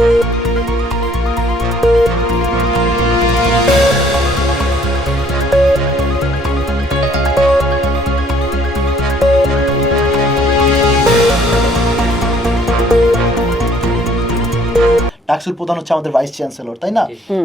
Bye. ডাকসুর প্রধান হচ্ছে আমাদের ভাইস চ্যান্সেলর তাই না?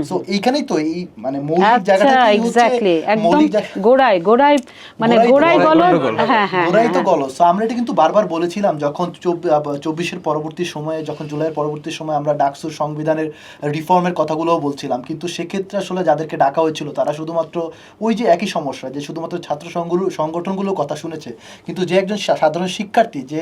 সো এইখানেই তো এই মানে মৌলিক আচ্ছা জায়গাটা এক্স্যাক্টলি একদম গোড়ায় গোড়ায় মানে গোড়ায় তো গলদ। গলদ। হ্যাঁ হ্যাঁ ওরাই তো হ্যাঁ, গল সো আমরা এটা কিন্তু বারবার বলেছিলাম যখন চব্বিশের পরবর্তী সময়ে যখন জুলাইয়ের পরবর্তী সময়ে আমরা ডাকসুর সংবিধানের রিফর্মের কথাগুলোও বলছিলাম। কিন্তু সেক্ষেত্রে আসলে যাদেরকে ডাকা হয়েছিল তারা শুধুমাত্র ওই যে একই সমস্যা যে শুধুমাত্র ছাত্র সংঘগুলো সংগঠনগুলোর কথা শুনেছে কিন্তু যে একজন সাধারণ শিক্ষার্থী যে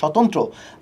স্বতন্ত্র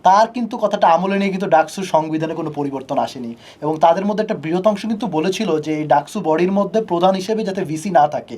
তার কিন্তু কথাটা আমলে নিয়ে কিন্তু ডাকসুর সংবিধানে কোনো পরিবর্তন আসেনি। এবং তাদের মধ্যে একটা বৃহৎ অংশ কিন্তু বলেছিল যে এই ডাকসু বডির মধ্যে প্রধান হিসেবে যাতে ভিসি না থাকে।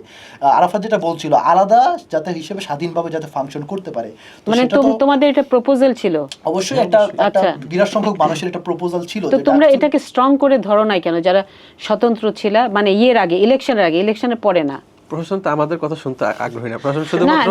আরাফাত যেটা বলছিল আলাদা যাতে হিসেবে স্বাধীনভাবে যাতে ফাংশন করতে পারে। মানে তোমাদের এটা প্রপোজাল ছিল? অবশ্যই একটা একটা আচ্ছা। বিরাট সংখ্যক মানুষের একটা প্রপোজাল ছিল তো তোমরা এটাকে স্ট্রং করে ধরো নাই কেন? যারা স্বতন্ত্র ছিল মানে ইয়ের আগে ইলেকশনের আগে ইলেকশনের পরে না। প্রশাসন তো আমাদের কথা শুনতে আগ্রহী না। প্রশাসন শুধুমাত্র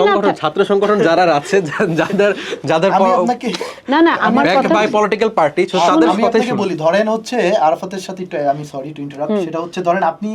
সংগঠন ছাত্র সংগঠন যারা আছে যাদের যাদের না না আমার কথা বাই পলিটিক্যাল পার্টি তাদের শুনুন। বলি ধরেন হচ্ছে আরাফাতের সাথে আমি সরি টু ইন্টারাপ্ট সেটা হচ্ছে ধরেন আপনি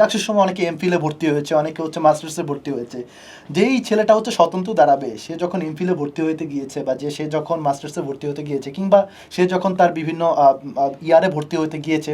ডাকসুর সময় অনেকে এমফিলে ভর্তি হয়েছে অনেকে হচ্ছে মাস্টার্সে ভর্তি হয়েছে। যেই ছেলেটা হচ্ছে স্বতন্ত্র দাঁড়াবে সে যখন এমফিলে ভর্তি হইতে গিয়েছে বা যে সে যখন মাস্টার্সে ভর্তি হতে গিয়েছে কিংবা সে যখন তার বিভিন্ন ইয়ারে ভর্তি হতে গিয়েছে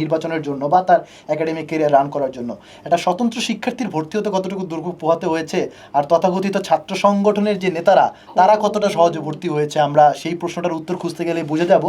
নির্বাচনের জন্য বা তার একাডেমিক কেরিয়ার রান করার জন্য একটা স্বতন্ত্র শিক্ষার্থীর ভর্তি হতে কতটুকু দুর্ভোগ পোহাতে হয়েছে আর তথাকথিত ছাত্র সংগঠনের যে নেতারা, তারা কতটা সহজে ভর্তি হয়েছে আমরা সেই প্রশ্নটার উত্তর খুঁজতে গেলে বুঝে যাব।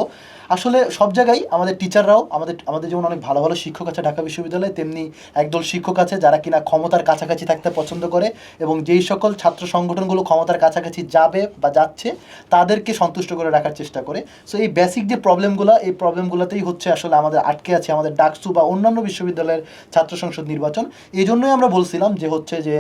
আসলে সব জায়গায় আমাদের টিচাররাও, আমাদের আমাদের যেমন অনেক ভালো ভালো শিক্ষক আছে ঢাকা বিশ্ববিদ্যালয়ে, তেমনি একদল শিক্ষক আছে যারা কিনা ক্ষমতার কাছাকাছি থাকতে পছন্দ করে এবং যেই সকল ছাত্র সংগঠনগুলো ক্ষমতার কাছাকাছি যাবে বা যাচ্ছে, তাদেরকে সন্তুষ্ট করে রাখার চেষ্টা করে। সো এই বেসিক যে প্রবলেমগুলো এই প্রবলেমগুলোতেই হচ্ছে আসলে আমাদের আটকে আছে আমাদের ডাকসু বা অন্যান্য বিশ্ববিদ্যালয়ের ছাত্র সংসদ নির্বাচন। এই জন্যই আমরা বলছিলাম যে হচ্ছে যে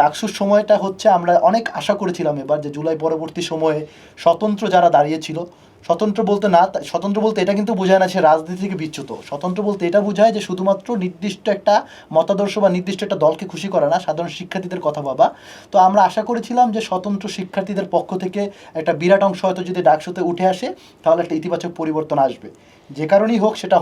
ডাকসুর সময়টা হচ্ছে আমরা অনেক আশা করেছিলাম এবার যে জুলাই পরবর্তী সময়ে স্বতন্ত্র যারা দাঁড়িয়েছিল, স্বতন্ত্র বলতে না, স্বতন্ত্র বলতে এটা কিন্তু বোঝায় না সে রাজনীতি থেকে বিচ্যুত। স্বতন্ত্র বলতে এটা বোঝায় যে শুধুমাত্র নির্দিষ্ট একটা মতাদর্শ বা নির্দিষ্ট একটা দলকে খুশি করে না, সাধারণ শিক্ষার্থীদের কথা ভাবা। তো আমরা আশা করেছিলাম যে স্বতন্ত্র শিক্ষার্থীদের পক্ষ থেকে একটা বিরাট অংশ হয়তো যদি ডাকসুতে উঠে আসে, তাহলে একটা ইতিবাচক পরিবর্তন আসবে। যে কারণেই হোক সেটা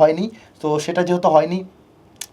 হয়নি, তো সেটা যেহেতু হয়নি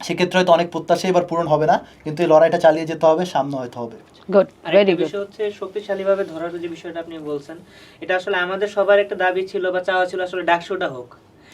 সেক্ষেত্রে হয়তো অনেক প্রত্যাশা এবার পূরণ হবে না কিন্তু এই লড়াইটা চালিয়ে যেতে হবে সামনে হয়তো হবে। গুড ভেরি বিষয় হচ্ছে শক্তিশালীভাবে ধরার যে বিষয়টা আপনি বলছেন এটা আসলে আমাদের সবার একটা দাবি ছিল বা চাওয়া ছিল আসলে ডাকশোটা হোক।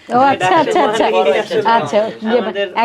ও আচ্ছা আচ্ছা আচ্ছা। আচ্ছা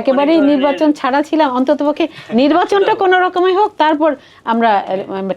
একেবারেই নির্বাচন ছাড়া ছিলাম অন্ততপক্ষে নির্বাচনটা কোনো রকমই হোক তারপর আমরা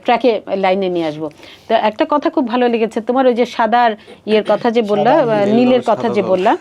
ট্র্যাকে লাইনে নিয়ে আসব। তো একটা কথা খুব ভালো লেগেছে তোমার ওই যে সাদার ইয়ের কথা যে বললা আহ, নীলের কথা যে দল। বললা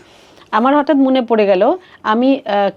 আমার হঠাৎ মনে পড়ে গেল, আমি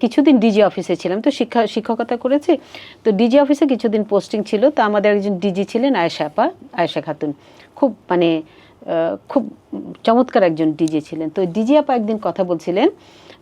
কিছুদিন ডিজি অফিসে ছিলাম, তো শিক্ষা, শিক্ষকতা করেছি, তো ডিজি অফিসে কিছুদিন পোস্টিং ছিল, তো আমাদের একজন ডিজি ছিলেন আয়েশা আপা, আয়েশা খাতুন। খুব মানে খুব চমৎকার একজন ডিজি ছিলেন। তো ডিজি আপা একদিন কথা বলছিলেন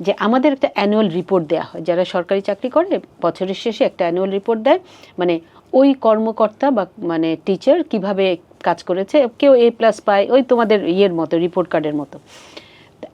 যে, আমাদের একটা অ্যানুয়াল রিপোর্ট দেওয়া হয়। যারা সরকারি চাকরি করে, বছরের শেষে একটা অ্যানুয়াল রিপোর্ট দেয়। মানে ওই কর্মকর্তা বা মানে টিচার কীভাবে কাজ করেছে, কেউ এ প্লাস পায়, ওই তোমাদের ইয়ের মতো রিপোর্ট কার্ডের মতো।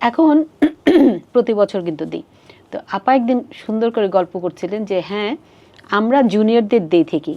এখন প্রতি বছর কিন্তু দিই। তো আপা একদিন সুন্দর করে গল্প করছিলেন যে হ্যাঁ আমরা জুনিয়রদের দিই থেকে,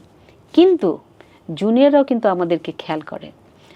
কিন্তু জুনিয়ররাও কিন্তু আমাদেরকে খেয়াল করে।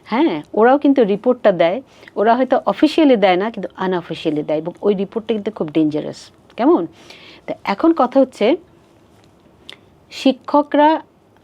হ্যাঁ ওরাও কিন্তু রিপোর্টটা দেয়। ওরা হয়তো অফিসিয়ালি দেয় না, কিন্তু আনঅফিসিয়ালি দেয় এবং ওই রিপোর্টটা কিন্তু খুব ডেঞ্জারাস কেমন? তো এখন কথা হচ্ছে, শিক্ষকরা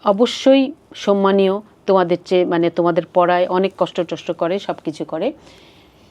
অবশ্যই সম্মানীয়, তোমাদের চেয়ে মানে তোমাদের পড়ায় অনেক কষ্ট টষ্ট করে সব কিছু করে।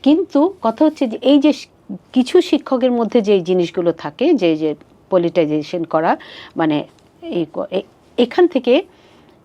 কিন্তু কথা হচ্ছে যে এই যে কিছু শিক্ষকের মধ্যে যে জিনিসগুলো থাকে, যে যে পলিটাইজেশন করা মানে এখান থেকে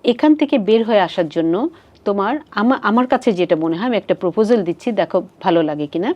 এখান থেকে বের হয়ে আসার জন্য তোমার, আমা- আমার কাছে যেটা মনে হয়, আমি একটা প্রপোজাল দিচ্ছি, দেখো ভালো লাগে কিনা,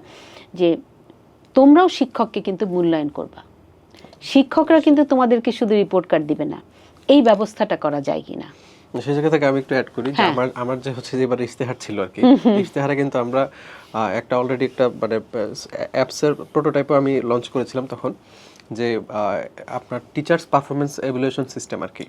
যে তোমরাও শিক্ষককে কিন্তু মূল্যায়ন করবা। শিক্ষকরা কিন্তু তোমাদেরকে শুধু রিপোর্ট কার্ড দিবে না। এই ব্যবস্থাটা করা যায় কিনা। সেই জায়গা থেকে আমি একটু অ্যাড করি যে হ্যাঁ। আমার আমার যে হচ্ছে যে এবার ইশতেহার ছিল আর কি। ইশতেহারে কিন্তু আমরা একটা অলরেডি একটা মানে অ্যাপসের প্রোটোটাইপও আমি লঞ্চ করেছিলাম তখন যে আপনার টিচার্স পারফরমেন্স সিস্টেম আর কি।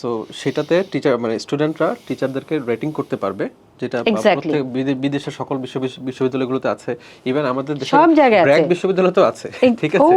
সো সেটাতে টিচার মানে স্টুডেন্টরা টিচারদেরকে রেটিং করতে পারবে যেটা প্রত্যেক বিদেশের সকল বিশ্ব বিশ্ববিদ্যালয়গুলোতে আছে। ইভেন আমাদের দেশে ব্র্যাক আছে। বিশ্ববিদ্যালয়তেও আছে। ঠিক আছে।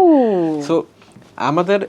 সো আমাদের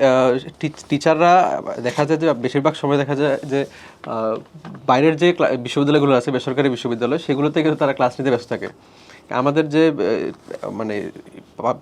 টিচাররা দেখা যায় যে, বেশিরভাগ সময় দেখা যায় যে বাইরের যে বিশ্ববিদ্যালয়গুলো আছে, বেসরকারি বিশ্ববিদ্যালয়, সেগুলোতে কিন্তু তারা ক্লাস নিতে ব্যস্ত থাকে। আমাদের যে মানে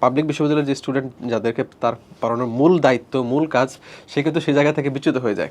পাবলিক বিশ্ববিদ্যালয়ের যে স্টুডেন্ট যাদেরকে তার পড়ানোর মূল দায়িত্ব, মূল কাজ, সে কিন্তু সেই জায়গা থেকে বিচ্যুত হয়ে যায়।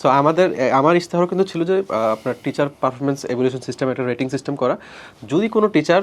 সো আমাদের আমার ইস্তেহারও কিন্তু ছিল যে আপনার টিচার পারফরমেন্স এভলিউশন সিস্টেম একটা রেটিং সিস্টেম করা। যদি কোনো টিচার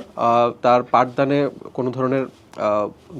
তার পাঠদানে কোনো ধরনের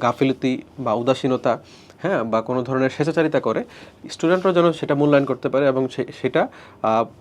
গাফিলতি বা উদাসীনতা হ্যাঁ বা কোনো ধরনের স্বেচ্ছাচারিতা করে স্টুডেন্টরা যেন সেটা মূল্যায়ন করতে পারে এবং সেটা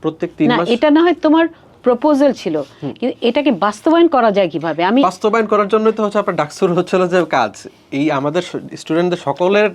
প্রত্যেক তিন মাস এটা না হয় তোমার প্রপোজাল ছিল কিন্তু এটাকে বাস্তবায়ন করা যায় কীভাবে? আমি বাস্তবায়ন করার জন্য তো হচ্ছে আপনার ডাকসুর হচ্ছিল যে কাজ এই আমাদের স্টুডেন্টদের সকলের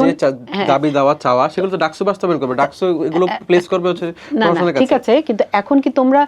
যে হ্যাঁ। দাবি দাওয়া চাওয়া সেগুলো তো ডাকসু বাস্তবায়ন করবে ডাকসু এগুলো প্লেস করবে হচ্ছে ঠিক আছে কিন্তু এখন কি তোমরা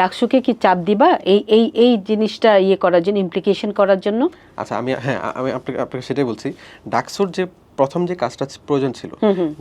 ডাকসুকে কি চাপ দিবা? এই এই এই জিনিসটা ইয়ে করার জন্য ইমপ্লিকেশন করার জন্য? আচ্ছা আমি হ্যাঁ আমি আপনাকে আপনাকে সেটাই বলছি ডাকসুর যে প্রথম যে কাজটা প্রয়োজন ছিল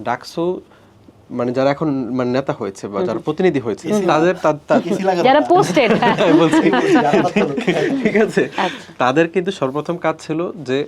ডাকসু মানে যারা এখন মানে নেতা হয়েছে বা যারা প্রতিনিধি হয়েছে তাদের যারা পোস্টেড বলছি। ঠিক আছে? তাদের কিন্তু সর্বপ্রথম কাজ ছিল যা-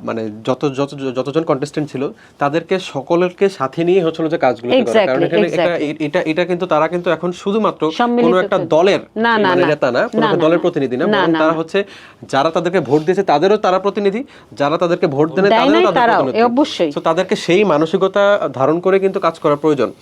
মানে যত যত যতজন কন্টেস্টেন্ট ছিল তাদেরকে সকলকে সাথে নিয়ে হচ্ছিল যে কাজগুলো করা কারণ এখানে এটা এটা এটা কিন্তু তারা কিন্তু এখন শুধুমাত্র কোনো একটা দলের মানে নেতা না কোনো একটা দলের প্রতিনিধি না বরং তারা হচ্ছে যারা তাদেরকে ভোট দিয়েছে তাদেরও তারা প্রতিনিধি। যারা তাদেরকে ভোট দেয় না, তাদেরও তাদের অবশ্যই। So তাদেরকে সেই মানসিকতা ধারণ করে কিন্তু কাজ করা প্রয়োজন।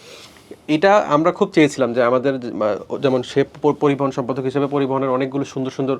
এটা আমরা খুব চেয়েছিলাম যে আমাদের যেমন সে পরিবহন সম্পাদক হিসেবে পরিবহনের অনেকগুলো সুন্দর সুন্দর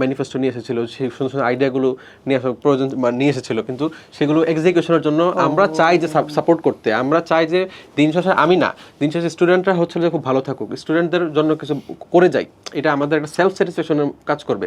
ম্যানিফেস্টো নিয়ে এসেছিল সেই সুন্দর সুন্দর আইডিয়াগুলো নিয়ে আসা প্রয়োজন নিয়ে এসেছিল। কিন্তু সেগুলো এক্সিকিউশনের জন্য আমরা চাই যে সাপোর্ট করতে। আমরা চাই যে দিন শেষে আমি না দিন শেষে স্টুডেন্টরা হচ্ছে যে খুব ভালো থাকুক। স্টুডেন্টদের জন্য কিছু করে যাই। এটা আমাদের একটা সেলফ স্যাটিসফ্যাকশনের কাজ করবে।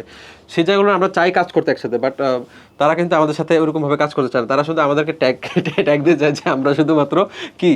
সেই জায়গাগুলো আমরা চাই কাজ করতে একসাথে বাট তারা কিন্তু আমাদের সাথে ওরকম ভাবে কাজ করতে চায় তারা শুধু আমাদেরকে ট্যাগ ট্যাগ দিয়ে যায় যে আমরা শুধুমাত্র কি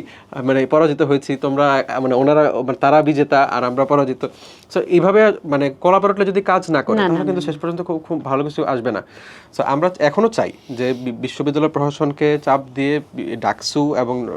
মানে পরাজিত হয়েছি তোমরা আহ, মানে ওনারা মানে তারা বিজেতা আর আমরা পরাজিত। সো এইভাবে মানে কোলাবোরেটলে যদি কাজ না করে তাহলে কিন্তু শেষ পর্যন্ত খুব খুব ভালো কিছু আসবে না। সো আমরা এখনও চাই যে বিশ্ববিদ্যালয় প্রশাসনকে চাপ দিয়ে ডাকসু এবং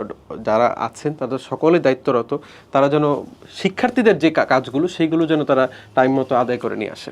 যারা আছেন তাদের সকলেই দায়িত্বরত তারা যেন শিক্ষার্থীদের যে কাজগুলো সেইগুলো যেন তারা টাইম মতো আদায় করে নিয়ে আসে।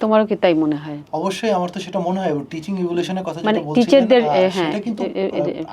তোমারও কি তাই মনে হয়? অবশ্যই আমার তো সেটা মনে হয়। টিচিং ইভলিউশনের কথা মানে যেটা বলছিলেন টিচারদের, আহ, এ, হ্যাঁ, সেটা কিন্তু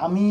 আমি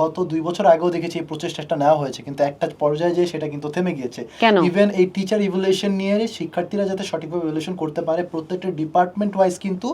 গত দুই বছর আগেও দেখেছি এই প্রচেষ্টাটা নেওয়া হয়েছে। কিন্তু একটা পর্যায়ে যেয়ে সেটা কিন্তু থেমে গিয়েছে? ইভেন এই টিচার ইভলিউশন নিয়ে শিক্ষার্থীরা যাতে সঠিকভাবে ইভলিউশন করতে পারে প্রত্যেকটা ডিপার্টমেন্ট ওয়াইজ কিন্তু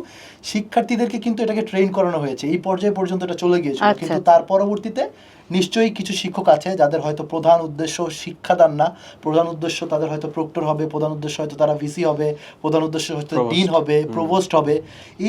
শিক্ষার্থীদেরকে কিন্তু এটাকে ট্রেন করানো হয়েছে। এই পর্যায়ে পর্যন্ত এটা চলে গিয়েছিল। আচ্ছা, কিন্তু আচ্ছা। তার পরবর্তীতে নিশ্চয়ই কিছু শিক্ষক আছে যাদের হয়তো প্রধান উদ্দেশ্য শিক্ষাদান না প্রধান উদ্দেশ্য তাদের হয়তো প্রক্টর হবে প্রধান উদ্দেশ্য হয়তো তারা ভিসি হবে প্রধান উদ্দেশ্য হয়তো. ডিন হবে প্রভোস্ট হবে।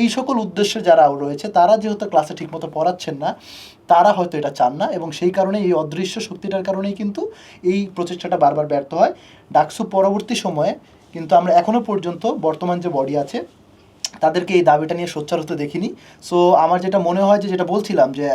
এই সকল উদ্দেশ্যে যারা রয়েছে তারা যেহেতু ক্লাসে ঠিকমতো পড়াচ্ছেন না তারা হয়তো এটা চান না এবং সেই কারণে এই অদৃশ্য শক্তিটার কারণেই কিন্তু এই প্রচেষ্টাটা বারবার ব্যর্থ হয়। ডাকসু পরবর্তী সময়ে কিন্তু আমরা এখনও পর্যন্ত বর্তমান যে বডি আছে তাদেরকে এই দাবিটা নিয়ে সোচ্চার হতে দেখিনি। সো আমার যেটা মনে হয় যে যেটা বলছিলাম যে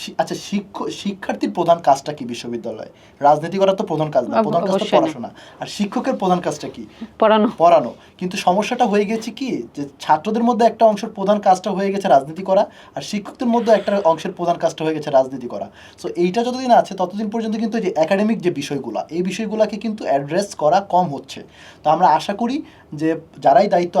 আচ্ছা শিক্ষ শিক্ষার্থীর প্রধান কাজটা কি বিশ্ববিদ্যালয়ে? রাজনীতি করা তো প্রধান কাজ না প্রধান কাজ তো পড়াশোনা। আর শিক্ষকের প্রধান কাজটা কি? পড়ানো। পড়ানো। কিন্তু সমস্যাটা হয়ে গেছে কি যে ছাত্রদের মধ্যে একটা অংশের প্রধান কাজটা হয়ে গেছে রাজনীতি করা আর শিক্ষকদের মধ্যে একটা অংশের প্রধান কাজটা হয়ে গেছে রাজনীতি করা। সো এইটা যতদিন আছে ততদিন পর্যন্ত কিন্তু যে একাডেমিক যে বিষয়গুলো এই বিষয়গুলোকে কিন্তু অ্যাড্রেস করা কম হচ্ছে। তো আমরা আশা করি যে যারাই দায়িত্ব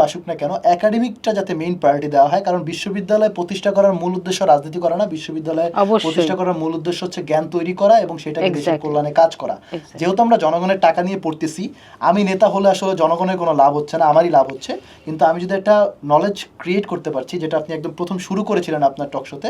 আসুক না কেন একাডেমিকটা যাতে মেইন প্রায়োরিটি দেওয়া হয় কারণ বিশ্ববিদ্যালয় প্রতিষ্ঠা করার মূল উদ্দেশ্য রাজনীতি করা না বিশ্ববিদ্যালয়। প্রতিষ্ঠা করার মূল উদ্দেশ্য হচ্ছে জ্ঞান তৈরি করা এবং সেটাকে দেশের কল্যাণে কাজ করা। যেহেতু আমরা জনগণের টাকা নিয়ে পড়তেছি আমি নেতা হলে আসলে জনগণের কোনো লাভ হচ্ছে না আমারই লাভ হচ্ছে। কিন্তু আমি যদি একটা নলেজ ক্রিয়েট করতে পারছি যেটা আপনি একদম প্রথম শুরু করেছিলেন আপনার টকশোতে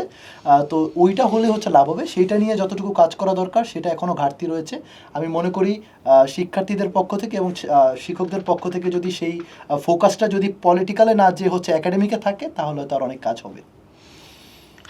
তো ওইটা হলে হচ্ছে লাভ হবে। সেইটা নিয়ে যতটুকু কাজ করা দরকার সেটা এখনও ঘাটতি রয়েছে। আমি মনে করি আহ, শিক্ষার্থীদের পক্ষ থেকে এবং শিক্ষকদের পক্ষ থেকে যদি সেই ফোকাসটা যদি পলিটিক্যালে না যে হচ্ছে একাডেমিকে থাকে তাহলে তার অনেক কাজ হবে।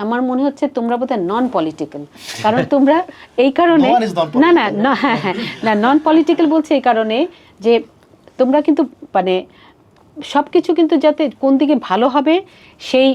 আমার মনে হচ্ছে তোমরা বোধহয় নন পলিটিক্যাল কারণ তোমরা এই কারণে. না না না হ্যাঁ, হ্যাঁ, না নন পলিটিক্যাল বলছে এই কারণে যে তোমরা কিন্তু মানে সব কিছু কিন্তু যাতে কোন দিকে ভালো হবে সেই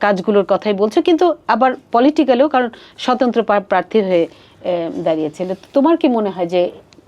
কাজগুলোর কথাই বলছো কিন্তু আবার পলিটিক্যালও কারণ স্বতন্ত্র প্রার্থী হয়ে দাঁড়িয়েছিল তোমার কি মনে হয় যে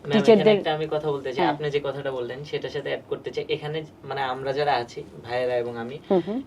টিচারদের আমি কথা বলতে চাই। হ্যাঁ। আপনি যে কথাটা বললেন সেটার সাথে অ্যাড করতে চাই। এখানে মানে আমরা যারা আছি ভাইয়েরা এবং আমি।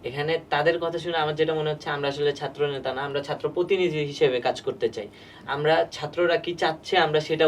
এখানে তাদের কথা শুনে আমার যেটা মনে হচ্ছে আমরা আসলে ছাত্র নেতা না আমরা ছাত্র প্রতিনিধি হিসেবে কাজ করতে চাই। আমরা ছাত্ররা কি চাচ্ছে আমরা সেটা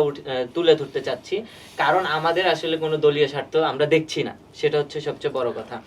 তুলে ধরতে চাচ্ছি। কারণ আমাদের আসলে কোনো দলীয় স্বার্থ আমরা দেখছি না। সেটা হচ্ছে সবচেয়ে বড় কথা।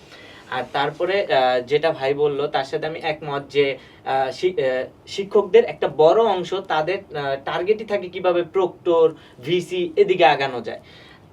আর তারপরে যেটা ভাই বলল তার সাথে আমি একমত যে শিক্ষকদের একটা বড় অংশ তাদের টার্গেটই থাকে কীভাবে প্রক্টর ভিসি এদিকে আগানো যায়।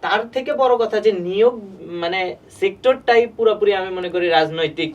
তার থেকে বড় কথা যে নিয়োগ মানে সেক্টরটাই পুরোপুরি আমি মনে করি রাজনৈতিক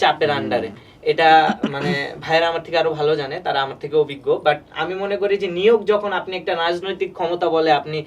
চাপের আন্ডারে এটা মানে ভাইয়েরা আমার থেকে আরও ভালো জানে তারা আমার থেকে অভিজ্ঞ। বাট আমি মনে করি যে নিয়োগ যখন আপনি একটা রাজনৈতিক ক্ষমতা বলে আপনি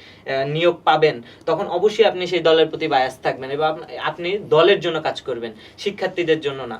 নিয়োগ পাবেন তখন অবশ্যই আপনি সেই দলের প্রতি বায়াস থাকবেন এবং আপনি দলের জন্য কাজ করবেন শিক্ষার্থীদের জন্য না।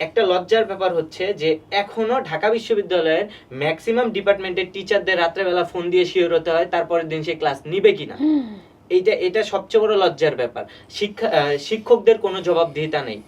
একটা লজ্জার ব্যাপার হচ্ছে যে এখনও ঢাকা বিশ্ববিদ্যালয়ের ম্যাক্সিমাম ডিপার্টমেন্টের টিচারদের রাত্রেবেলা ফোন দিয়ে শিওর হতে হয় তারপরের দিন সে ক্লাস নিবে কিনা। এইটা এটা সবচেয়ে বড় লজ্জার ব্যাপার। শিক্ষা শিক্ষকদের কোনো জবাবদিহিতা নেই।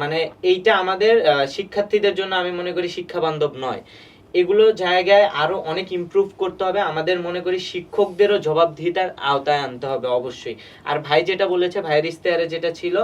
মানে এইটা আমাদের শিক্ষার্থীদের জন্য আমি মনে করি শিক্ষা বান্ধব নয়। এগুলো জায়গায় আরও অনেক ইমপ্রুভ করতে হবে। আমাদের মনে করি শিক্ষকদেরও জবাবদিহিতার আওতায় আনতে হবে অবশ্যই। আর ভাই যেটা বলেছে ভাইয়ের ইস্তেহারে যেটা ছিল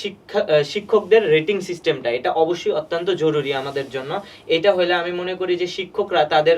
শিক্ষা শিক্ষকদের রেটিং সিস্টেমটা এটা অবশ্যই অত্যন্ত জরুরি আমাদের জন্য। এটা হলে আমি মনে করি যে শিক্ষকরা তাদের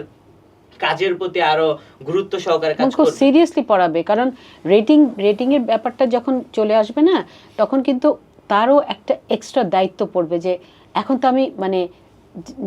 কাজের প্রতি আরও গুরুত্ব সহকারে কাজ করবে। সিরিয়াসলি পড়াবে কারণ রেটিং রেটিং এর ব্যাপারটা যখন চলে আসবে না তখন কিন্তু তারও একটা এক্সট্রা দায়িত্ব পড়বে যে এখন তো আমি মানে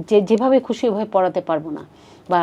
যে যেভাবে খুশি ওভাবে পড়াতে পারব না বা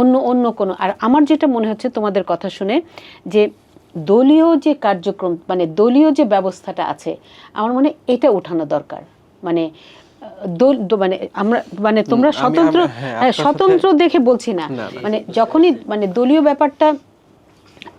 অন্য অন্য কোনো। আর আমার যেটা মনে হচ্ছে তোমাদের কথা শুনে যে দলীয় যে কার্যক্রম মানে দলীয় যে ব্যবস্থাটা আছে আমার মনে এটা উঠানো দরকার। মানে দল মানে আমরা মানে তোমরা স্বতন্ত্র হ্যাঁ, হ্যাঁ, স্বতন্ত্র দেখে বলছি না। মানে যখনই মানে দলীয় ব্যাপারটা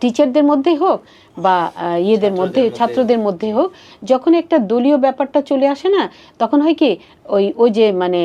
টিচারদের মধ্যেই হোক বা ইয়েদের মধ্যে ছাত্রদের মধ্যে। হোক যখন একটা দলীয় ব্যাপারটা চলে আসে না তখন হয় কি ওই ওই যে মানে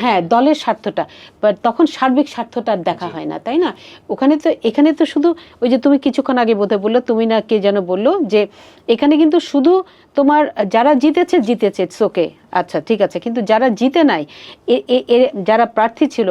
হ্যাঁ দলের স্বার্থটা বাট তখন সার্বিক স্বার্থটা আর দেখা হয় না তাই না? ওখানে তো এখানে তো শুধু ওই যে তুমি কিছুক্ষণ আগে বোধহয় বলল তুমি না কে যেন বলল যে এখানে কিন্তু শুধু তোমার যারা জিতেছে জিতেছে সোকে আচ্ছা ঠিক আছে কিন্তু যারা জিতে নাই এ- যারা প্রার্থী ছিল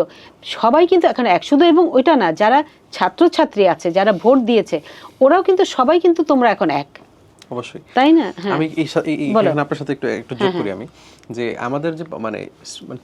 সবাই কিন্তু এখানে এক শুধু এবং ওইটা না যারা ছাত্রছাত্রী আছে যারা ভোট দিয়েছে ওরাও কিন্তু সবাই কিন্তু তোমরা এখন এক। অবশ্যই। তাই না? হ্যাঁ। আমি আপনার সাথে একটু একটু যোগ করি আমি যে আমাদের যে মানে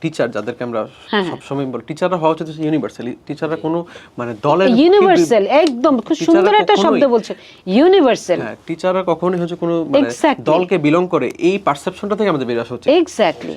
টিচার যাদেরকে আমরা হ্যাঁ, সবসময় বলি টিচাররা হওয়া উচিত ইউনিভার্সালি টিচাররা কোনো মানে দলের ইউনিভার্সাল একদম। খুব সুন্দর একটা শব্দ বলছো। ইউনিভার্সাল হ্যাঁ টিচাররা কখনোই হচ্ছে কোনো মানে দলকে বিলং করে এই পারসেপশনটা থেকে আমাদের বেরিয়ে আসা উচিত। এক্স্যাক্টলি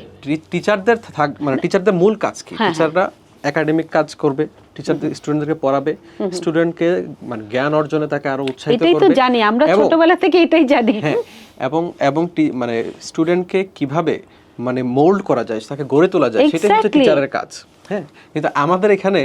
টিচারদের মানে টিচারদের মূল কাজ কি? হ্যাঁ, টিচাররা একাডেমিক কাজ করবে। টিচারদের স্টুডেন্টদেরকে পড়াবে। স্টুডেন্টকে মানে জ্ঞান অর্জনে তাকে আরও উৎসাহিত এটাই তো জানি আমরা ছোটবেলা থেকে এটাই জানি। হ্যাঁ এবং এবং মানে স্টুডেন্টকে কীভাবে মানে মোল্ড করা যায় তাকে গড়ে তোলা যায় সেটা হচ্ছে. টিচারের কাজ। হ্যাঁ কিন্তু আমাদের এখানে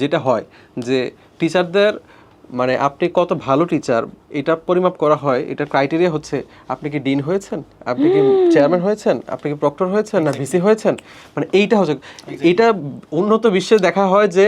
যেটা হয় যে টিচারদের মানে আপনি কত ভালো টিচার এটা পরিমাপ করা হয় এটা ক্রাইটেরিয়া হচ্ছে আপনি কি ডিন হয়েছেন? আপনি কি চেয়ারম্যান হয়েছেন? আপনি কি প্রক্টর হয়েছেন না ভিসি হয়েছেন? মানে এইটা হচ্ছে এটা উন্নত বিশ্বে দেখা হয় যে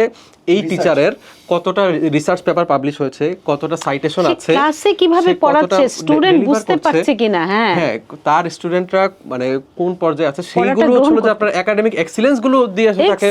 এই টিচারের কতটা রিসার্চ পেপার পাবলিশ হয়েছে কতটা সাইটেশন আছে ক্লাসে কীভাবে পড়াচ্ছে, deliver বুঝতে পারছে কিনা, হ্যাঁ। হ্যাঁ তার স্টুডেন্টরা মানে কোন পর্যায়ে আছে সেইগুলো ছিল যে আপনার একাডেমিক এক্সিলেন্সগুলো দিয়ে তাকে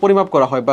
পরিমাপ করা হয় বা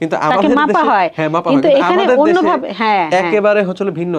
কিন্তু তাকে আমাদের মাপা দেশে- হয়। হ্যাঁ মাপা হয়। কিন্তু এখানে আমাদের দেশে অন্যভাবে- হ্যাঁ, হ্যাঁ। একেবারে হলো ভিন্ন।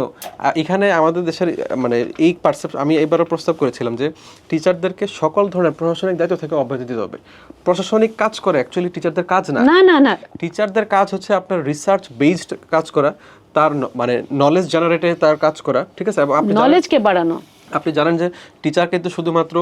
এখানে আমাদের দেশের মানে এই পার্সেপ্ট আমি এবারও প্রস্তাব করেছিলাম যে টিচারদেরকে সকল ধরনের প্রশাসনিক দায়িত্ব থেকে অব্যাহতি দিতে হবে। প্রশাসনিক কাজ করে অ্যাকচুয়ালি টিচারদের কাজ না। না না না। টিচারদের কাজ হচ্ছে আপনার রিসার্চ বেসড কাজ করা তার মানে নলেজ জেনারেটে তার কাজ করা ঠিক আছে? আপনি নলেজকে বাড়ানো। আপনি জানেন যে টিচার কিন্তু শুধুমাত্র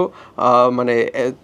মানে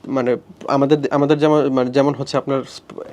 মানে আমাদের আমাদের যেমন মানে যেমন হচ্ছে আপনার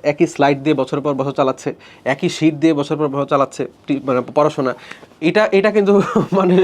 একই স্লাইড দিয়ে বছর পর বছর চালাচ্ছে একই শীট দিয়ে বছর পর বছর চালাচ্ছে টি- মানে পড়াশোনা। এটা এটা কিন্তু মানে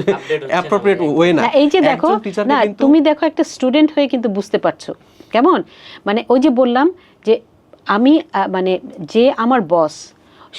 অ্যাপ্রোপ্রিয়েট ওয়ে না এই যে দেখো না তুমি দেখো একটা স্টুডেন্ট হয়ে কিন্তু বুঝতে পারছ। কেমন? মানে ওই যে বললাম যে আমি মানে যে আমার বস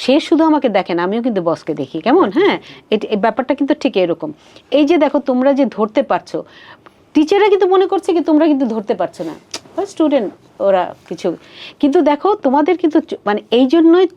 সে শুধু আমাকে দেখে না, আমিও কিন্তু বসকে দেখি, কেমন? হ্যাঁ? এই ব্যাপারটা কিন্তু ঠিক এরকম। এই যে দেখো, তোমরা যে ধরতে পারছ টিচাররা কিন্তু মনে করছে কি তোমরা কিন্তু ধরতে পারছ না। স্টুডেন্ট ওরা কিছু। কিন্তু দেখো, তোমাদের কিন্তু মানে এই জন্যই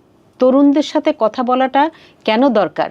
তরুণদের সাথে কথা বলাটা কেন দরকার?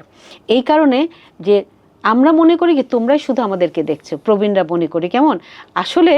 এই কারণে যে আমরা মনে করি কি, তোমরাই শুধু আমাদেরকে দেখছ, প্রবীণরা মনে করি, কেমন? আসলে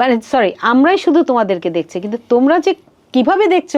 মানে সরি আমরাই শুধু তোমাদেরকে দেখছি, কিন্তু তোমরা যে কীভাবে দেখছ?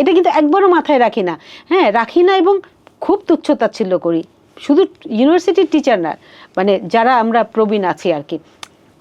এটা কিন্তু একবারও মাথায় রাখি না। হ্যাঁ রাখি না এবং খুব তুচ্ছ তাচ্ছিল্য করি। শুধু ইউনিভার্সিটির টিচার না মানে যারা আমরা প্রবীণ আছি আর কি।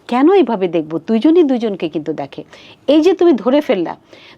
কেন এইভাবে দেখব? দুইজনই দুইজনকে কিন্তু দেখে। এই যে তুমি ধরে ফেললা,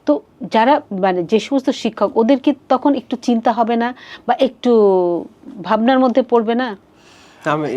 তো যারা মানে যে সমস্ত শিক্ষক ওদের কি তখন একটু চিন্তা হবে না বা একটু ভাবনার মধ্যে পড়বে না? আমি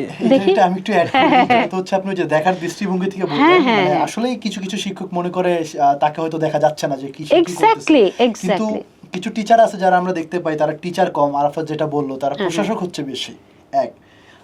একটু অ্যাড করি। হচ্ছে আপনি যে দেখার দৃষ্টিভঙ্গি থেকে বললেন হ্যাঁ, হ্যাঁ, মানে হ্যাঁ। আসলেই কিছু কিছু শিক্ষক মনে করে তাকে হয়তো দেখা যাচ্ছে না যে কি। Exactly, কিন্তু কিছু টিচার আছে যারা আমরা দেখতে পাই তারা টিচার কম আরাফাত যেটা বলল তারা হ্যাঁ, প্রশাসক হচ্ছে বেশি এক।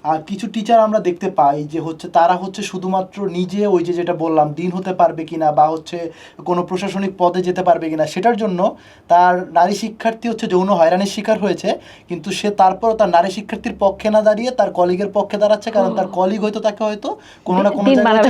আর কিছু টিচার আমরা দেখতে পাই যে হচ্ছে তারা হচ্ছে শুধুমাত্র নিজে ওই যে যেটা বললাম দিন হতে পারবে কিনা বা হচ্ছে কোনো প্রশাসনিক পদে যেতে পারবে কিনা সেটার জন্য তার নারী শিক্ষার্থী হচ্ছে যৌন হয়রানির শিকার হয়েছে। কিন্তু সে তারপরও তার নারী শিক্ষার্থীর পক্ষে না দাঁড়িয়ে তার কলিগের পক্ষে দাঁড়াচ্ছে কারণ তার কলিগ হয়তো তাকে হয়তো কোনো না কোনো।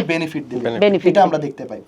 বেনিফিট দেবে। এটা আমরা দেখতে পাই।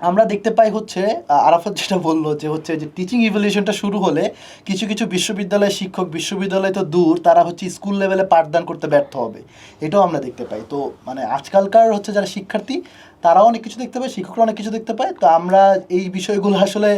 আমরা দেখতে পাই হচ্ছে আরাফত যেটা বলল যে হচ্ছে যে টিচিং ইভলিউশনটা শুরু হলে কিছু কিছু বিশ্ববিদ্যালয়ের শিক্ষক বিশ্ববিদ্যালয় তো দূর, তারা হচ্ছে স্কুল লেভেলে পাঠদান করতে ব্যর্থ হবে। এটাও আমরা দেখতে পাই। তো মানে আজকালকার হচ্ছে যারা শিক্ষার্থী তারাও অনেক কিছু দেখতে পায় শিক্ষকরা অনেক কিছু দেখতে পায়। তো আমরা এই বিষয়গুলো আসলে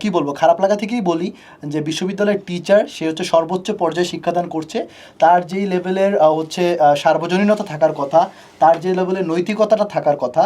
কি বলব, খারাপ লাগা থেকেই বলি যে বিশ্ববিদ্যালয়ের টিচার সে হচ্ছে সর্বোচ্চ পর্যায়ে শিক্ষাদান করছে। তার যেই লেভেলের হচ্ছে সার্বজনীনতা থাকার কথা, তার যে লেভেলের নৈতিকতাটা থাকার কথা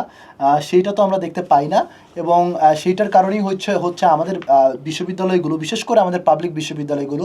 সেইটা তো আমরা দেখতে পাই না। এবং সেইটার কারণেই হচ্ছে হচ্ছে আমাদের বিশ্ববিদ্যালয়গুলো, বিশেষ করে আমাদের পাবলিক বিশ্ববিদ্যালয়গুলো,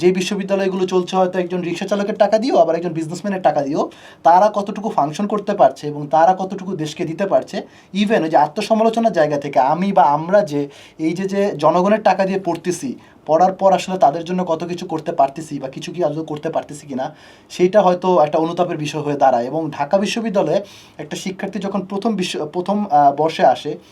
যে বিশ্ববিদ্যালয়গুলো চলছে হয়তো একজন রিক্সা চালকের টাকা দিও আবার একজন বিজনেসম্যানের টাকা দিও তারা কতটুকু ফাংশন করতে পারছে এবং তারা কতটুকু দেশকে দিতে পারছে ইভেন ওই যে আত্মসমালোচনার জায়গা থেকে আমি বা আমরা যে এই যে যে জনগণের টাকা দিয়ে পড়তেছি, পড়ার পর আসলে তাদের জন্য কত কিছু করতে পারতেছি বা কিছু কি আদৌ করতে পারতেছি কি না সেইটা হয়তো একটা অনুতাপের বিষয় হয়ে দাঁড়ায়। এবং ঢাকা বিশ্ববিদ্যালয়ে একটা শিক্ষার্থী যখন প্রথম বিশ্ব, প্রথম বর্ষে আসে,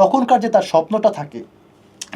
তখনকার যে তার স্বপ্নটা থাকে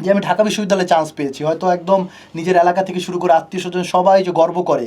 যে আমি ঢাকা বিশ্ববিদ্যালয়ে চান্স পেয়েছি। হয়তো একদম নিজের এলাকা থেকে শুরু করে আত্মীয় স্বজন সবাই যে গর্ব করে,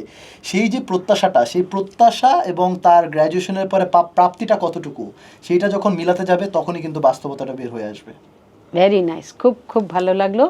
সেই যে প্রত্যাশাটা, সেই প্রত্যাশা এবং তার গ্র্যাজুয়েশনের পরে প্রাপ্তিটা কতটুকু, সেইটা যখন মিলাতে যাবে, তখনই কিন্তু বাস্তবতাটা বের হয়ে আসবে। ভেরি নাইস খুব খুব ভালো লাগল।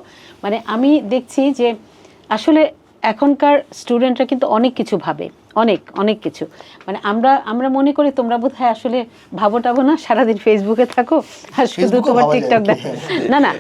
মানে আমি দেখছি যে আসলে এখনকার স্টুডেন্টরা কিন্তু অনেক কিছু ভাবে। অনেক অনেক কিছু। মানে আমরা আমরা মনে করি তোমরা বোধ হয় আসলে ভাবো টাবো না সারাদিন ফেসবুকে থাকো আর শুধু তোমার টিকটক দেখ। না না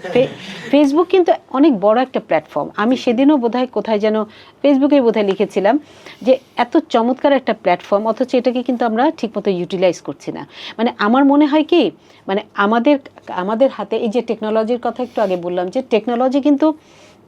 ফেসবুক কিন্তু অনেক বড় একটা প্ল্যাটফর্ম আমি সেদিনও বোধহয় কোথায় যেন ফেসবুকে বোধহয় লিখেছিলাম যে এত চমৎকার একটা প্ল্যাটফর্ম অথচ এটাকে কিন্তু আমরা ঠিকমতো ইউটিলাইজ করছি না। মানে আমার মনে হয় কি মানে আমাদের আমাদের হাতে এই যে টেকনোলজির কথা একটু আগে বললাম যে টেকনোলজি কিন্তু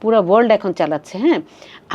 পুরো ওয়ার্ল্ড এখন চালাচ্ছে হ্যাঁ?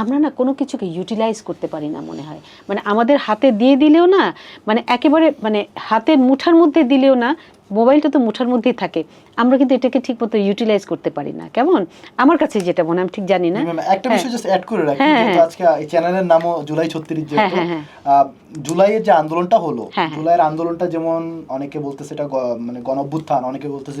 আমরা না কোনো কিছুকে ইউটিলাইজ করতে পারি না মনে হয়। মানে আমাদের হাতে দিয়ে দিলেও না মানে একেবারে মানে হাতের মুঠার মধ্যে দিলেও না মোবাইলটা তো মুঠার মধ্যেই থাকে। আমরা কিন্তু এটাকে ঠিক মতো ইউটিলাইজ করতে পারি না। কেমন? আমার কাছে যেটা মনে হয়, আমি ঠিক জানি না। একটা বিষয় জাস্ট অ্যাড করে রাখি হ্যাঁ, যেহেতু হ্যাঁ। আজকে এই চ্যানেলের নামও জুলাই ছত্রিশ হ্যাঁ, যেহেতু হ্যাঁ, হ্যাঁ। জুলাইয়ের যে আন্দোলনটা হলো হ্যাঁ, হ্যাঁ। জুলাইয়ের আন্দোলনটা যেমন অনেকে বলতেছে এটা মানে গণ অভ্যুত্থান অনেকে বলতেছে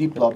বিপ্লব।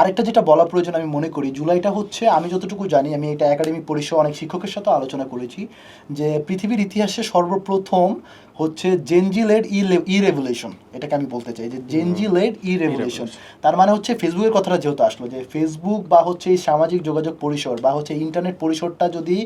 আরেকটা যেটা বলা প্রয়োজন আমি মনে করি জুলাইটা হচ্ছে আমি যতটুকু জানি আমি এটা একাডেমিক পরিসর অনেক শিক্ষকের সাথে আলোচনা করেছি যে পৃথিবীর ইতিহাসে সর্বপ্রথম হচ্ছে জেনজি লেড ই রেভুলেশন এটাকে আমি বলতে চাই যে জেনজি লেড ই রেভুলেশন তার মানে হচ্ছে ফেসবুকের কথাটা যেহেতু আসলো যে ফেসবুক বা হচ্ছে এই সামাজিক যোগাযোগ পরিসর বা হচ্ছে ইন্টারনেট পরিসরটা যদি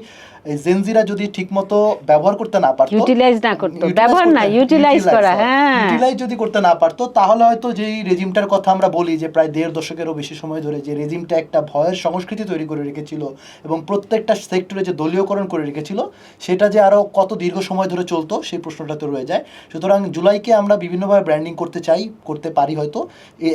এই জেনজিরা যদি ঠিকমতো ব্যবহার করতে না পারতো Utilize না করতো। ব্যবহার না, utilize করা, হ্যাঁ। ইউটিলাইজ যদি করতে না পারতো তাহলে হয়তো যেই রেজিমটার কথা আমরা বলি যে প্রায় দেড় দশকেরও বেশি সময় ধরে যে রেজিমটা একটা ভয়ের সংস্কৃতি তৈরি করে রেখেছিল এবং প্রত্যেকটা সেক্টরে যে দলীয়করণ করে রেখেছিল সেটা যে আরও কত দীর্ঘ সময় ধরে চলতো সেই প্রশ্নটা তো রয়ে যায় সুতরাং জুলাইকে আমরা বিভিন্নভাবে ব্র্যান্ডিং করতে চাই করতে পারি হয়তো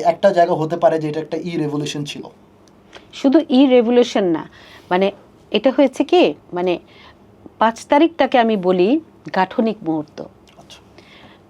একটা জায়গা হতে পারে যে এটা একটা ই রেভলিউশন ছিল। শুধু ই রেভলিউশন না মানে এটা হয়েছে কি মানে পাঁচ তারিখটাকে আমি বলি গাঠনিক মুহূর্ত। আচ্ছা।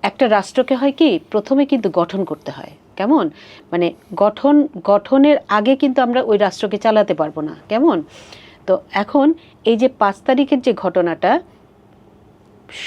একটা রাষ্ট্রকে হয় কি প্রথমে কিন্তু গঠন করতে হয়। কেমন? মানে গঠন গঠনের আগে কিন্তু আমরা ওই রাষ্ট্রকে চালাতে পারব না। কেমন? তো এখন এই যে পাঁচ তারিখের যে ঘটনাটা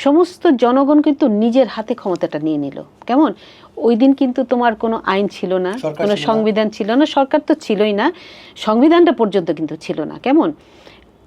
সমস্ত জনগণ কিন্তু নিজের হাতে ক্ষমতাটা নিয়ে নিল। কেমন? ওই দিন কিন্তু তোমার কোনো আইন ছিল না কোনো সংবিধান ছিল না সরকার তো ছিলই না সংবিধানটা পর্যন্ত কিন্তু ছিল না। কেমন?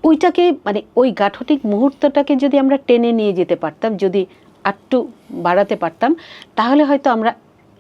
ওইটাকে মানে ওই গাঠনিক মুহূর্তটাকে যদি আমরা টেনে নিয়ে যেতে পারতাম যদি আটটু বাড়াতে পারতাম তাহলে হয়তো আমরা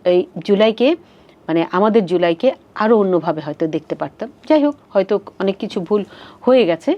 এই জুলাইকে মানে আমাদের জুলাইকে আরও অন্যভাবে হয়তো দেখতে পারতাম। যাই হোক, হয়তো অনেক কিছু ভুল হয়ে গেছে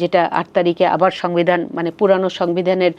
যেটা আট তারিখে আবার সংবিধান মানে পুরানো সংবিধানের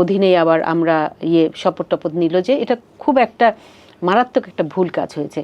অধীনেই আবার আমরা ইয়ে শপথ টপথ নিল যে এটা খুব একটা মারাত্মক একটা ভুল কাজ হয়েছে।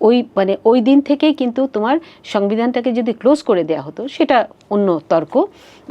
ওই মানে ওই দিন থেকেই কিন্তু তোমার সংবিধানটাকে যদি ক্লোজ করে দেওয়া হতো, সেটা অন্য তর্ক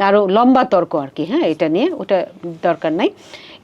আরও লম্বা তর্ক আর কি হ্যাঁ এটা নিয়ে ওটা দরকার নাই।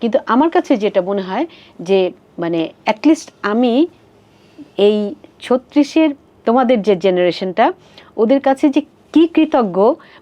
কিন্তু আমার কাছে যেটা মনে হয় যে মানে অ্যাটলিস্ট আমি এই ছত্রিশের তোমাদের যে জেনারেশনটা, ওদের কাছে যে কি কৃতজ্ঞ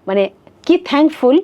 মানে কি থ্যাঙ্কফুল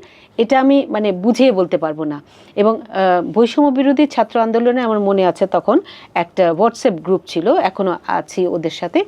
এটা আমি মানে বুঝিয়ে বলতে পারব না। এবং বৈষম্য বিরোধী ছাত্র আন্দোলনে আমার মনে আছে তখন একটা হোয়াটসঅ্যাপ গ্রুপ ছিল এখনও আছি ওদের সাথে।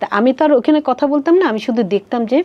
তা আমি তো আর ওখানে কথা বলতাম না, আমি শুধু দেখতাম যে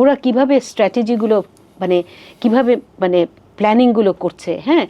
ওরা কীভাবে স্ট্র্যাটেজিগুলো মানে কীভাবে মানে প্ল্যানিংগুলো করছে হ্যাঁ?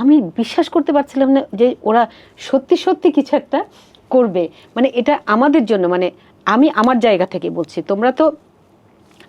আমি বিশ্বাস করতে পারছিলাম না যে ওরা সত্যি সত্যি কিছু একটা করবে। মানে এটা আমাদের জন্য মানে আমি আমার জায়গা থেকে বলছি। তোমরা তো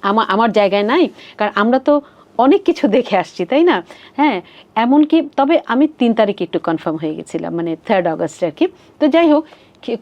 আমার আমার জায়গায় নাই, কারণ আমরা তো অনেক কিছু দেখে আসছি, তাই না? হ্যাঁ এমনকি তবে আমি তিন তারিখে একটু কনফার্ম হয়ে গেছিলাম মানে থার্ড আগস্ট আর কি। তো যাই হোক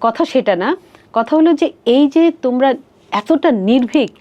কথা সেটা না। কথা হলো যে এই যে তোমরা এতটা নির্ভীক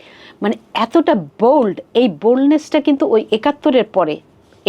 মানে এতটা বোল্ড এই বোল্ডনেসটা কিন্তু ওই একাত্তরের পরে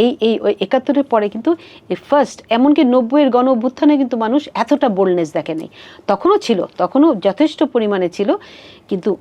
এই এই ওই একাত্তরের পরে কিন্তু ফার্স্ট এমনকি নব্বইয়ের গণ অভ্যুত্থানে কিন্তু মানুষ এতটা বোল্ডনেস দেখেনি। তখনও ছিল তখনও যথেষ্ট পরিমাণে ছিল কিন্তু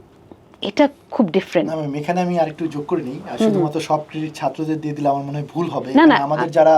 এটা খুব ডিফারেন্ট আমি এখানে আমি আরেকটু যোগ করে নিই। শুধুমাত্র সব ক্রেডিট ছাত্রদের দিয়ে দিলে আমার মনে হয় ভুল হবে। না, না, আমাদের যারা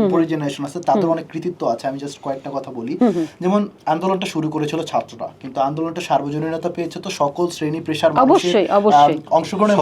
উপরের জেনারেশন আছে তাদের অনেক কৃতিত্ব আছে আমি জাস্ট কয়েকটা কথা বলি। যেমন আন্দোলনটা শুরু করেছিল ছাত্ররা কিন্তু আন্দোলনটা সার্বজনীনতা পেয়েছে তো সকল শ্রেণি পেশার অবশ্যই, অবশ্যই। অংশগ্রহণের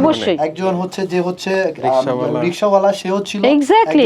অবশ্যই। একজন হচ্ছে যে হচ্ছে রিক্সাওয়ালা। সেও ছিল।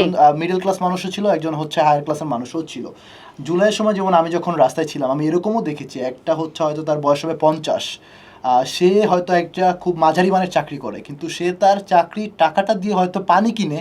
একজন মিডল ক্লাস মানুষও ছিল একজন হচ্ছে হায়ার ক্লাসের মানুষও ছিল। জুলাইয়ের সময় যেমন আমি যখন রাস্তায় ছিলাম আমি এরকমও দেখেছি একটা হচ্ছে হয়তো তার বয়স হবে পঞ্চাশ আহ, সে হয়তো একটা খুব মাঝারি মানের চাকরি করে কিন্তু সে তার চাকরি টাকাটা দিয়ে হয়তো পানি কিনে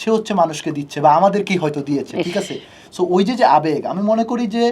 সে হচ্ছে মানুষকে দিচ্ছে বা আমাদেরকেই হয়তো দিয়েছে ঠিক আছে? সো ওই যে যে আবেগ আমি মনে করি যে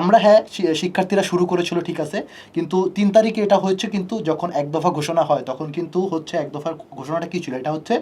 আমরা হ্যাঁ শিক্ষার্থীরা শুরু করেছিল ঠিক আছে? কিন্তু তিন তারিখে এটা হয়েছে কিন্তু যখন এক দফা ঘোষণা হয় তখন কিন্তু হচ্ছে এক দফার ঘোষণাটা কি ছিল? এটা হচ্ছে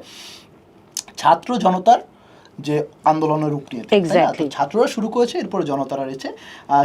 ছাত্র জনতার যে আন্দোলনের রূপ নিয়ে তাই না? Exactly. তো ছাত্ররা শুরু করেছে এরপরে জনতারা রয়েছে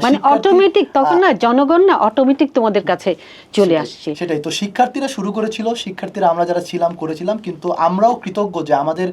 মানে অটোমেটিক তখন না জনগণ না অটোমেটিক তোমাদের কাছে চলে আসছে সেটাই তো শিক্ষার্থীরা শুরু করেছিল শিক্ষার্থীরা আমরা যারা ছিলাম করেছিলাম কিন্তু আমরাও কৃতজ্ঞ যে আমাদের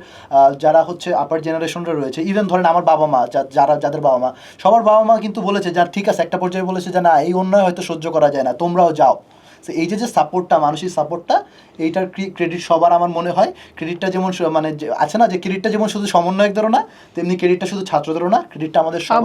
যারা হচ্ছে আপার জেনারেশনরা রয়েছে ইভেন ধরেন আমার বাবা মা যারা যাদের বাবা মা সবার বাবা মা কিন্তু বলেছে যার ঠিক আছে একটা পর্যায়ে বলেছে যে না এই অন্যায় হয়তো সহ্য করা যায় না তোমরাও যাও তো এই যে যে সাপোর্টটা মানসিক সাপোর্টটা এইটার ক্রেডিট সবার আমার মনে হয়। ক্রেডিটটা যেমন মানে আছে না যে ক্রেডিটটা যেমন শুধু সমন্বয়কদেরও না তেমনি ক্রেডিটটা শুধু ছাত্রদেরও না ক্রেডিটটা আমাদের সবার।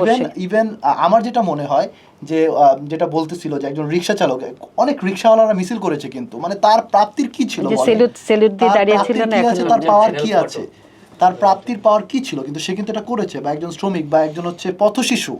ইভেন ইভেন আমার যেটা মনে হয় যে আহ, যেটা বলতেছিল যে একজন রিক্সা চালক অনেক রিক্সাওয়ালারা মিছিল করেছে কিন্তু। মানে তার প্রাপ্তির কি ছিল তার পাওয়ার কি আছে? তার প্রাপ্তির পাওয়ার কি ছিল? কিন্তু সে কিন্তু এটা করেছে বা একজন শ্রমিক বা একজন হচ্ছে পথশিশু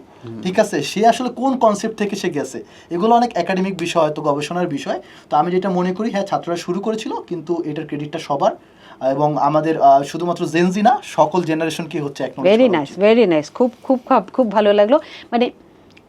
ঠিক আছে? সে আসলে কোন কনসেপ্ট থেকে সে গেছে? এগুলো অনেক একাডেমিক বিষয় হয়তো গবেষণার বিষয়। তো আমি যেটা মনে করি হ্যাঁ ছাত্ররা শুরু করেছিল কিন্তু এটার ক্রেডিটটা সবার। এবং আমাদের শুধুমাত্র জেনজি না সকল জেনারেশনকে হচ্ছে এক ভেরি নাইস ভেরি নাইস খুব খুব খুব খুব ভালো লাগল। মানে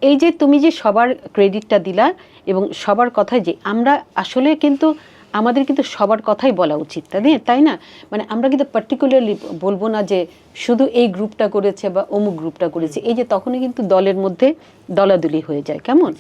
এই যে তুমি যে সবার ক্রেডিটটা দিলা এবং সবার কথাই যে আমরা আসলে কিন্তু আমাদের কিন্তু সবার কথাই বলা উচিত তাই না? তাই না? মানে আমরা কিন্তু পার্টিকুলারলি বলব না যে শুধু এই গ্রুপটা করেছে বা অমুক গ্রুপটা করেছে এই যে তখনই কিন্তু দলের মধ্যে দলাদলি হয়ে যায় কেমন?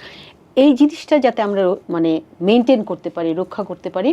এই জিনিসটা যাতে আমরা মানে মেনটেন করতে পারি রক্ষা করতে পারি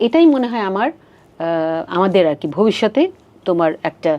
এটাই মনে হয় আমার আমাদের আর কি ভবিষ্যতে তোমার একটা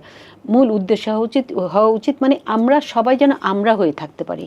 মূল উদ্দেশ্য হওয়া উচিত হওয়া উচিত মানে আমরা সবাই যেন আমরা হয়ে থাকতে পারি।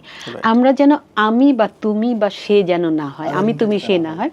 আমরা যেন আমি বা তুমি বা সে যেন না হয় আমি তুমি সে না হয়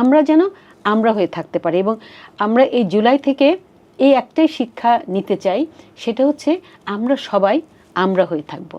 আমরা যেন আমরা হয়ে থাকতে পারি এবং আমরা এই জুলাই থেকে এই একটাই শিক্ষা নিতে চাই সেটা হচ্ছে আমরা সবাই আমরা হয়ে থাকব।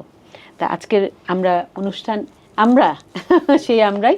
তা আজকের আমরা অনুষ্ঠান আমরা সেই আমরাই।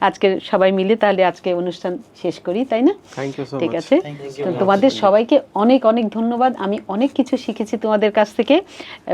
আজকের সবাই মিলে তাহলে আজকে অনুষ্ঠান শেষ করি তাই না? থ্যাংক ইউ সো ঠিক আছে? তো তোমাদের সবাইকে অনেক অনেক ধন্যবাদ। আমি অনেক কিছু শিখেছি তোমাদের কাছ থেকে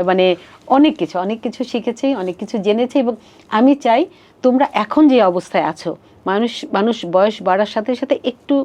মানে অনেক কিছু অনেক কিছু শিখেছি অনেক কিছু জেনেছি এবং আমি চাই তোমরা এখন যে অবস্থায় আছো মানুষ মানুষ বয়স বাড়ার সাথে সাথে একটু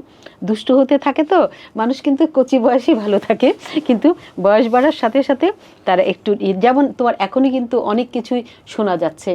দুষ্ট হতে থাকে তো, মানুষ কিন্তু কচি বয়সেই ভালো থাকে। কিন্তু বয়স বাড়ার সাথে সাথে তারা একটু যেমন তোমার এখনই কিন্তু অনেক কিছুই শোনা যাচ্ছে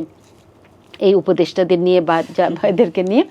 এই উপদেষ্টাদের নিয়ে বা ভাইদেরকে নিয়ে,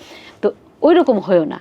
তো ওই রকম হয়েও না।